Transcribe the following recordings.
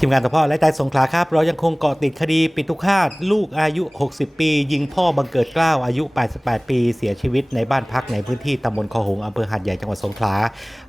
ทีมงานต่อพ่อและใจสงขลาครับ เรายังคงเกาะติดคดีปิตุฆาตลูกอายุ 60 ปี ยิงพ่อบังเกิดเกล้าวอายุ 88 ปี เสียชีวิตในบ้านพักในพื้นที่ตำบลคอหงอำเภอหาดใหญ่จังหวัดสงขลา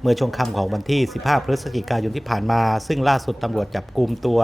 เมื่อช่วงค่ำของวันที่ 15 พฤศจิกายนที่ผ่านมา ซึ่งล่าสุดตำรวจจับกลุ่มตัว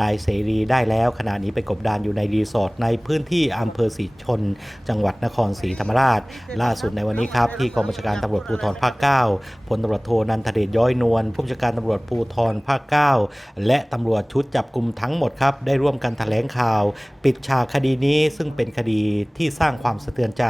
นายเสรีได้แล้วขณะนี้ไปกบดานอยู่ในรีสอร์ทในพื้นที่อำเภอศรีชน จังหวัดนครศรีธรรมราช ล่าสุดในวันนี้ครับที่กองบัญชาการตำรวจภูธรภาค 9พลตำรวจโทนันทเดชย้อยนวลผู้บัญชาการตำรวจภูธรภาค 9 และตำรวจชุดจับกลุ่มทั้งหมดครับ ได้ร่วมกันแถลงข่าว ปิดฉากคดีนี้ซึ่งเป็นคดีที่สร้างความสะเทือนใจ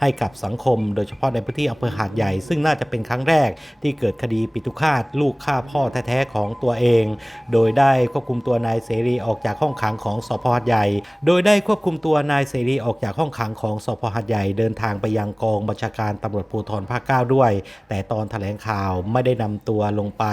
ให้กับสังคม โดยเฉพาะในพื้นที่อำเภอหาดใหญ่ ซึ่งน่าจะเป็นครั้งแรกที่เกิดคดีปิตุฆาตลูกฆ่าพ่อแท้ๆของตัวเอง โดยได้ควบคุมตัวนายเสรีออกจากห้องขังของสพหาดใหญ่ โดยได้ควบคุมตัวนายเสรีออกจากห้องขังของสพหาดใหญ่เดินทางไปยังกองบัญชาการตำรวจภูธรภาค9ด้วย แต่ตอนแถลงข่าวไม่ได้นำตัวลงไป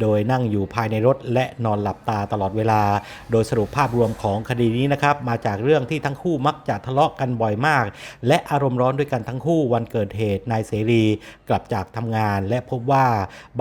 โดยนั่งอยู่ภายในรถและนอนหลับตาตลอดเวลา โดยสรุปภาพรวมของคดีนี้นะครับมาจากเรื่องที่ทั้งคู่มักจะทะเลาะกันบ่อยมาก และอารมณ์ร้อนด้วยกันทั้งคู่วันเกิดเหตุนายเสรี กลับจากทำงาน และพบว่า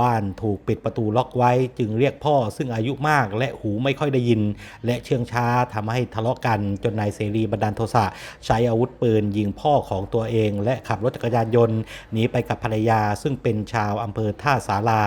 บ้านถูกปิดประตูล็อกไว้ จึงเรียกพ่อซึ่งอายุมาก และหูไม่ค่อยได้ยิน และเชื่องช้าทำให้ทะเลาะกันจนนายเสรีบันดาลโทสะใช้อาวุธปืนยิงพ่อของตัวเอง และขับรถจักรยานยนต์หนีไปกับภรรยา ซึ่งเป็นชาวอำเภอท่าสารา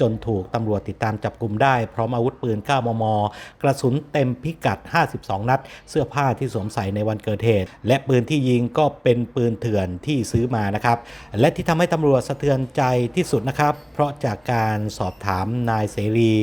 จนถูกตำรวจติดตามจับกลุ่มได้พร้อมอาวุธปืน9 มม กระสุนเต็มพิกัด 52 นัด เสื้อผ้าที่สวมใส่ในวันเกิดเหตุ และปืนที่ยิงก็เป็นปืนเถื่อนที่ซื้อมานะครับ และที่ทำให้ตำรวจสะเทือนใจที่สุดนะครับ เพราะจากการสอบถามนายเสรี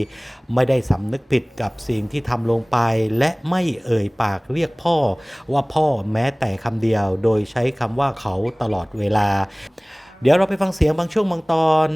ไม่ได้สำนึกผิดกับสิ่งที่ทำลงไป และไม่เอ่ยปากเรียกพ่อ ว่าพ่อแม้แต่คำเดียว โดยใช้คำว่าเขาตลอดเวลา เดี๋ยวเราไปฟังเสียงบางช่วงบางตอน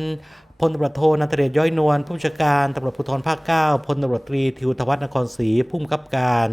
พลตำรวจโทนันทเดชย้อยนวลผู้บัญชาการตำรวจภูธรภาค 9พลตำรวจตรีทิวทวัฒนครศรีผู้กำกับการ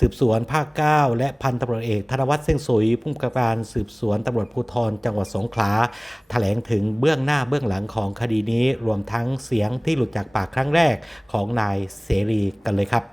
สืบสวนภาค 9 และพันตำรวจเอกธนวัฒน์เส้งสุยผู้กำกับการสืบสวนตำรวจภูธรจังหวัดสงขลาแถลงถึงเบื้องหน้าเบื้องหลังของคดีนี้รวมทั้งเสียงที่หลุดจากปากครั้งแรกของนายเสรีกันเลยครับ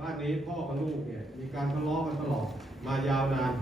บ้านนี้พ่อกับลูกเนี่ยมีการทะเลาะกันตลอดมายาวนาน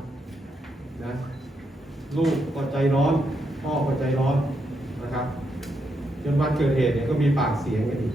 นะลูกก็ใจร้อน พ่อก็ใจร้อนนะครับ จนวันเกิดเหตุเนี่ยก็มีปากเสียงกันอีก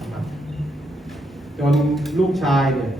นะครับจนลูกชายเนี่ย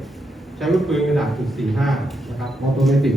ใช้ลูกปืนขนาดจุดสี่ห้านะครับมอโตเมติก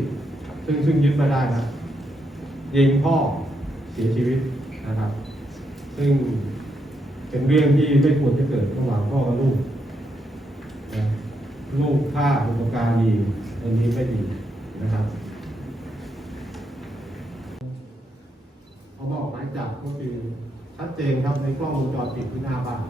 ซึ่งซึ่งยึดมาได้นะยิงพ่อเสียชีวิตนะครับ ซึ่งเป็นเรื่องที่ไม่ควรจะเกิดระหว่างพ่อกับลูกลูกฆ่าบุปการีอันนี้ไม่ดีนะครับเขากหมายจับก็คือชัดเจนครับในกล้องวงจรปิดที่หน้าบ้าน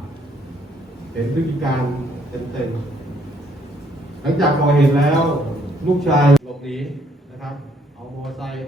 เห็นพฤติการเต็มๆหลังจากก่อเหตุแล้ว ลูกชายหลบหนีนะครับ เอามอเตอร์ไซค์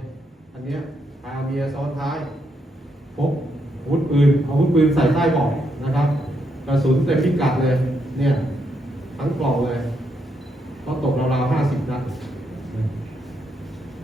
อันนี้พาเมียซ้อนท้ายพกอาวุธปืนเอาอาวุธปืนใส่ใต้เบาะนะครับกระสุนเต็มพิกัดเลย เนี่ย ทั้งกล่องเลยก็ตกราวๆห้าสิบนัด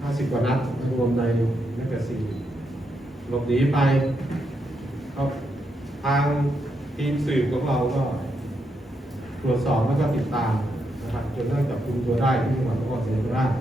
ห้าสิบกว่านัดรวมในแมกกาซีน หลบหนีไปก็ทางทีมสืบของเราก็ ตรวจสอบแล้วก็ติดตามนะครับจนได้จับกลุมตัวได้ที่จังหวัดนครศรีธรรมราช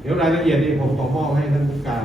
เดี๋ยวรายละเอียดนี่ผมขอมอบให้ท่านผู้การ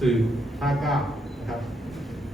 สืบภาคเก้านะครับ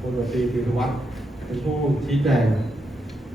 พลตำรวจตรีธีรวัฒน์เป็นผู้ชี้แจง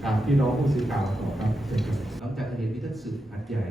กับพี่น้องผู้สื่อข่าวต่อครับเชิญครับหลังจากเกิดเหตุมีทั้งสืบหัดใหญ่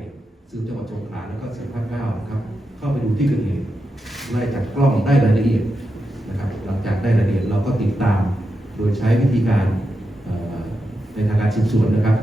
สืบจังหวัดสงขลาแล้วก็สืบภาคเก้านะครับ เข้าไปดูที่เกิดเหตุ ไล่จากกล้องได้รายละเอียดนะครับหลังจากได้รายละเอียดเราก็ติดตาม โดยใช้วิธีการในทางการสืบสวนนะครับ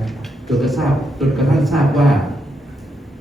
จนกระทราบจนกระทั่งทราบว่า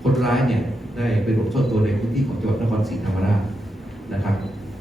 คนร้ายเนี่ยได้ไปหลบซ่อนตัวในพื้นที่ของจังหวัดนครศรีธรรมราชนะครับ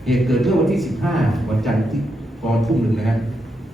เหตุเกิดเมื่อวันที่ 15 วันจันทร์ที่ตอนทุ่มหนึ่งนะครับ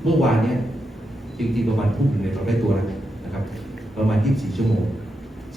เมื่อวานเนี่ยจริงๆประมาณทุ่มหนึ่งเนี่ยเราได้ตัวแล้วนะครับ ประมาณ 24 ชั่วโมง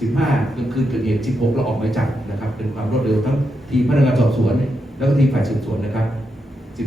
15กลางคืนเกิดเหตุ 16 เราออกหมายจับนะครับ เป็นความรวดเร็วทั้งทีมพนักงานสอบสวน แล้วก็ทีมฝ่ายสืบสวนนะครับ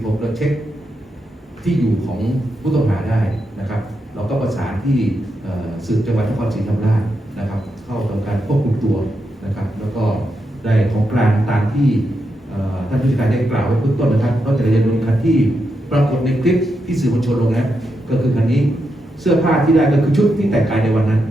16 เราเช็คที่อยู่ของผู้ต้องหาได้นะครับ เราก็ประสานที่สืบจังหวัดนครศรีธรรมราชนะครับ เข้าทำการควบคุมตัวนะครับ แล้วก็ได้ของกลางตามที่ท่านผู้จัดการได้กล่าวไว้เบื้องต้นนะครับรถจักรยานยนต์คันที่ปรากฏในคลิปที่สื่อมวลชนลงนะก็คือคันนี้เสื้อผ้าที่ได้ก็คือชุดที่แต่งกายในวันนั้น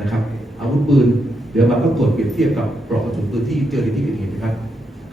นะครับ อาวุธปืน เดี๋ยวมาก็ตรวจเปรียบเทียบกับปลอกกระสุนปืนที่เจอในที่เกิดเหตุนะครับ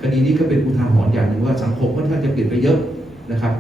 คดีนี้ก็เป็นอุทาหรณ์อย่างหนึ่งว่าสังคมค่อนข้างจะเปลี่ยนไปเยอะนะครับ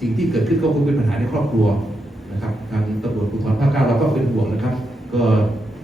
สิ่งที่เกิดขึ้นก็คงเป็นปัญหาในครอบครัวนะครับ ทางตำรวจภูธรภาคเก้าเราก็เป็นห่วงนะครับ ก็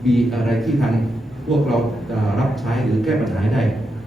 มีอะไรที่ทางพวกเราจะรับใช้หรือแก้ปัญหาให้ได้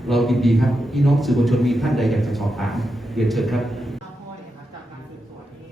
เรายินดีครับพี่น้องสื่อมวลชนมีท่านใดอยากจะสอบถามเรียนเชิญครับถ้าพ่อเนี่ยครับจากการสืบสวนนี้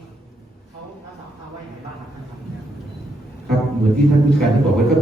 เขาอาสาพาว่าอย่างไรบ้างครับท่านครับครับเหมือนที่ท่านผู้การได้บอกไว้ก็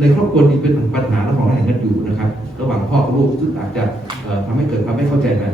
ในครอบครัวนี้เป็นปัญหาระหองระแหงกันอยู่นะครับ ระหว่างพ่อกับลูกซึ่งอาจจะเอ่อทำให้เกิดความไม่เข้าใจกัน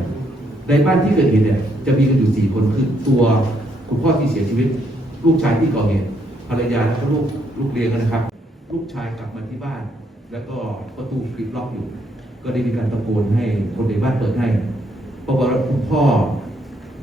ในบ้านที่เกิดเหตุเนี่ยจะมีกันอยู่สี่คนคือตัวคุณพ่อที่เสียชีวิต ลูกชายที่ก่อเหตุภรรยาและก็ลูกลูกเลี้ยงนะครับ ลูกชายกลับมาที่บ้าน แล้วก็ประตูปิดล็อกอยู่ ก็ได้มีการตะโกนให้คนในบ้านเปิดให้ปรากฏว่าคุณพ่อ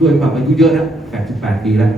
ด้วยความอายุเยอะแล้ว88ปีแล้ว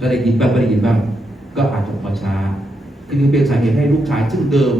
ก็ได้ยินบ้างไม่ได้ยินบ้าง ก็อาจจะพอช้า จึงเป็นสาเหตุให้ลูกชายซึ่งเดิม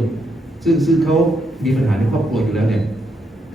ซึ่งซึ่งเขามีปัญหาในครอบครัวอยู่แล้วเนี่ย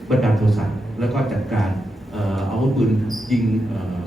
บันดาลโทสะแล้วก็จัดการเอ่อเอาอาวุธปืนยิงเอ่อ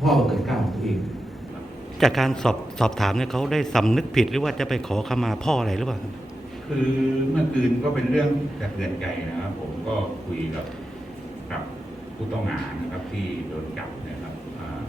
พ่อบังเกิดเกล้าของตัวเอง จากการสอบสอบถามเนี่ยเขาได้สำนึกผิดหรือว่าจะไปขอขมาพ่ออะไรหรือเปล่าคือเมื่อคืนก็เป็นเรื่องสะเทือนใจนะครับ ผมก็คุยกับกับผู้ต้องหานะครับที่โดนจับเนะครับอ่า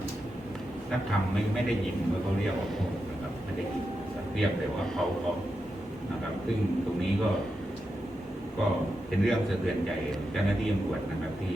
ถ้าคำไม่ไม่ได้ยินเมื่อเขาเรียกว่าพ่อ เรียกแต่ว่าเขาเขานะครับ ซึ่งตรงนี้ก็ ก็เป็นเรื่องสะเทือนใจเจ้าหน้าที่ตำรวจนะครับ ที่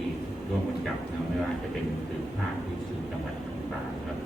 ร่วมกันจับนะไม่ว่าจะเป็นสืบภาคที่สืบจังหวัดต่างๆครับ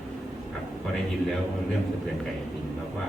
ครับก็ได้ยินแล้วเรื่องสะเทือนใจจริงครับว่า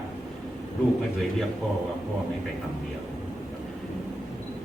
ลูกไม่เคยเรียกพ่อว่าพ่อไม่แต่คำเดียวครับ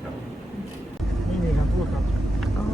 ครับไม่มีคำพูดครับอ๋อ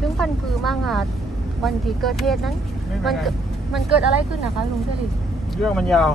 ซึ่งพันคือมั่งอะวันที่เกิดเหตุนั้นไม่เป็มันนไรเกิดมันเกิดอะไรขึ้นนะคะลุงเฉลิมเรื่องมันยาว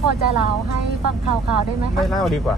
พอจะเล่าให้ฟังข่าวๆได้ไหมคะไม่เล่าดีกว่า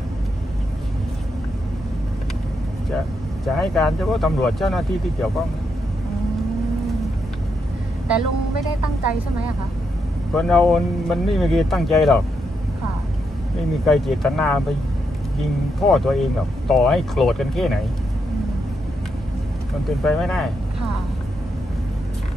จะจะให้การเฉพาะตำรวจเจ้าหน้าที่ที่เกี่ยวข้อง อืมแต่ลุงไม่ได้ตั้งใจใช่ไหมอะคะคนเรามันไม่มีใครตั้งใจหรอก ค่ะ ไม่มีใครเจตนาไปยิงพ่อตัวเองหรอก ต่อให้โกรธกันแค่ไหน อืมมันเป็นไปไม่ได้ ค่ะ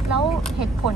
แล้วเหตุผล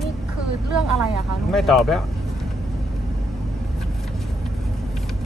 นี่คือเรื่องอะไรอะคะลุงไม่ตอบแล้ว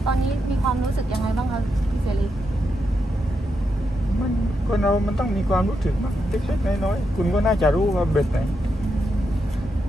ตอนนี้มีความรู้สึกยังไงบ้างคะพี่เสรีมันคนเรามันต้องมีความรู้สึกมางเล็กๆน้อยๆคุณก็น่าจะรู้ว่าเบ็ดไหน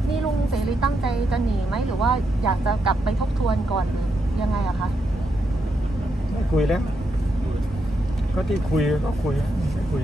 นี่ลุงเสรีตั้งใจจะหนีไหมหรือว่าอยากจะกลับไปทบทวนก่อนหรือยังไงอะคะไม่คุยแล้ว ก็ที่คุยก็คุยไม่คุย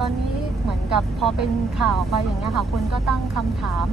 ตอนนี้เหมือนกับพอเป็นข่าวไปอย่างเงี้ยค่ะคนก็ตั้งคำถาม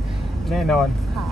แน่นอนค่ะ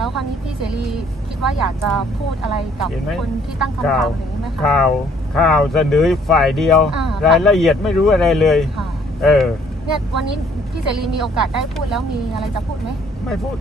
แล้วคราวนี้พี่เสรีคิดว่าอยากจะพูดอะไรกับเห็นไหม คนที่ตั้งคำข่าถาวมอย่างนี้ไหมคะ ข่าวข่าวเสนอฝ่ายเดียว อ่ารายละเอียดไม่รู้อะไรเลย ค่ะเออ เนี่ยวันนี้พี่เสรีมีโอกาสได้พูดแล้วมีอะไรจะพูดไหมไม่พูด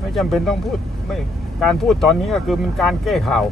ไม่จำเป็นต้องพูดไม่การพูดตอนนี้ก็คือมันการแก้ข่าว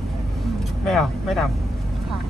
อืมไม่เอาไม่ทค่ะ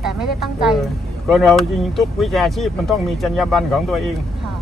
แต่ไม่ได้ตั้งำใจเออคนเราจริงทุกวิชาชีพมันต้องมีจรรยาบรรณของตัวเอง ค่ะ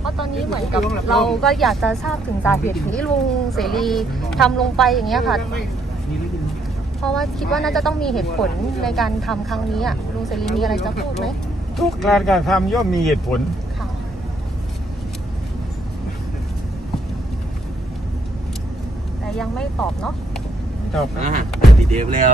เพราะ ตอนนี้เหมือนกับเราก็อยากจะทราบถึงสาเหตุที่ลุงเสรีทำลงไปอย่างเงี้ยค่ะ เพราะว่าคิดว่าน่าจะต้องมีเหตุผลในการทำครั้งนี้อะลุงเสรีมีอะไรจะพูดไหมทุกการการทำย่อมมีเหตุผลค่ะแต่ยังไม่ตอบเนาะครับอ่าดีเดฟแล้ว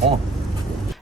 โอ้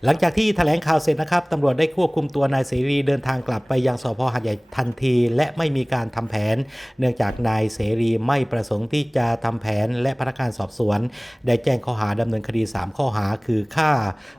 หลังจากที่แถลงข่าวเสร็จนะครับตำรวจได้ควบคุมตัวนายเสรีเดินทางกลับไปยังสพหัดใหญ่ทันที และไม่มีการทำแผน เนื่องจากนายเสรีไม่ประสงค์ที่จะทำแผน และพนักงานสอบสวน ได้แจ้งข้อหาดำเนินคดี 3 ข้อหา คือฆ่า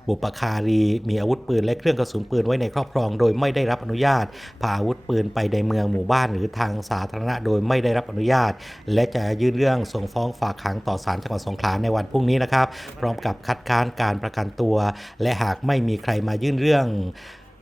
บุปการี มีอาวุธปืน และเครื่องกระสุนปืนไว้ในครอบครอง โดยไม่ได้รับอนุญาตพาอาวุธปืนไปในเมืองหมู่บ้าน หรือทางสาธารณะโดยไม่ได้รับอนุญาต และจะยื่นเรื่องส่งฟ้องฝากขังต่อศาลจังหวัดสงขลาในวันพรุ่งนี้นะครับพร้อมกับคัดค้านการประกันตัว และหาากไม่มีใครมายื่นเรื่อง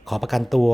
ขอประกันตัว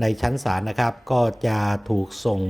ในชั้นศาลนะครับ ก็จะถูกส่ง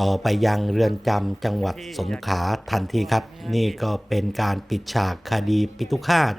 ต่อไปยังเรือนจำจังหวัดสงขลาทันทีครับ นี่ก็เป็นการปิดฉากคดีปิตุคาต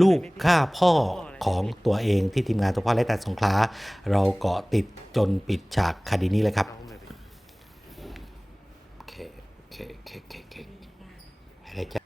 ลูกฆ่าพ่อของตัวเองที่ทีมงานตัวพ่อและแต่สงขลาเราเกาะติดจนปิดฉากคดีนี้เลยครับโอเคโอเคโอเคโอเคโอเค อะไรจ๊ะ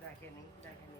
ได้แค่ นี้ได้แค่นี้